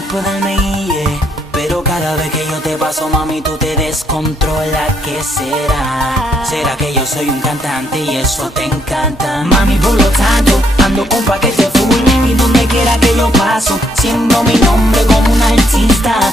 No puedo irme, pero cada vez que yo te paso, mami, tú te descontrolas. ¿Qué será? ¿Será que yo soy un cantante y eso te encanta? Mami, por lo tanto, ando con paquete full y donde quiera que yo paso, siendo mi nombre como un artista.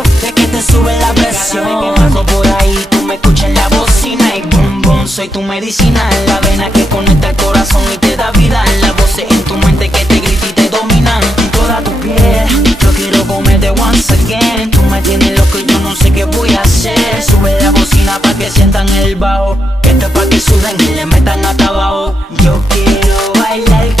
Soy tu medicina, la vena que conecta el corazón y te da vida. La voces en tu mente que te grita y te dominan toda tu piel. Yo quiero comerte once again. Tú me tienes loco y yo no sé qué voy a hacer. Sube la bocina pa' que sientan el bajo. Esto es pa' que suden y le metan hasta abajo. Yo quiero bailar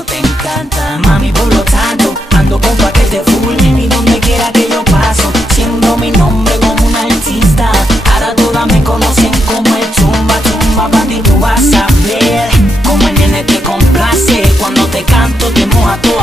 te encanta? Mami, por lo tanto, ando con paquete full y donde quiera que yo paso, siendo mi nombre como un artista. Ahora todas me conocen como el chumba, chumba, ti tú vas a ver. Como el nene te complace, cuando te canto te moja toda,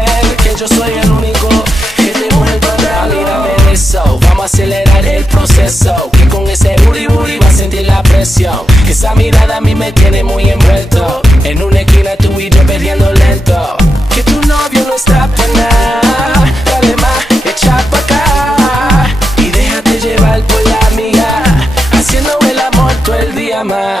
Que con ese booty booty vas a sentir la presión Que esa mirada a mí me tiene muy envuelto En una esquina tú y yo peleando lento Que tu novio no está para nada Dale más, echa pa' acá Y déjate llevar por la amiga Haciendo el amor todo el día más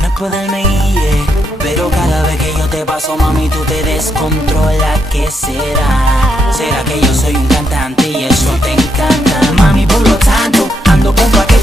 No es por darme guille, pero cada vez que yo te paso, mami, tú te descontrolas. ¿Qué será? ¿Será que yo soy un cantante y eso te encanta? Mami, por lo tanto,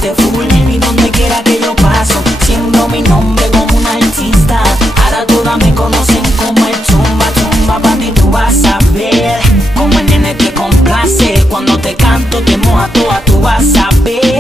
paquete full y donde quiera que yo paso, siendo mi nombre como un artista. Ahora todas me conocen como el chumba, chumba, ti tú vas a ver. Como el nene te complace, cuando te canto te moja toda, tú vas a ver.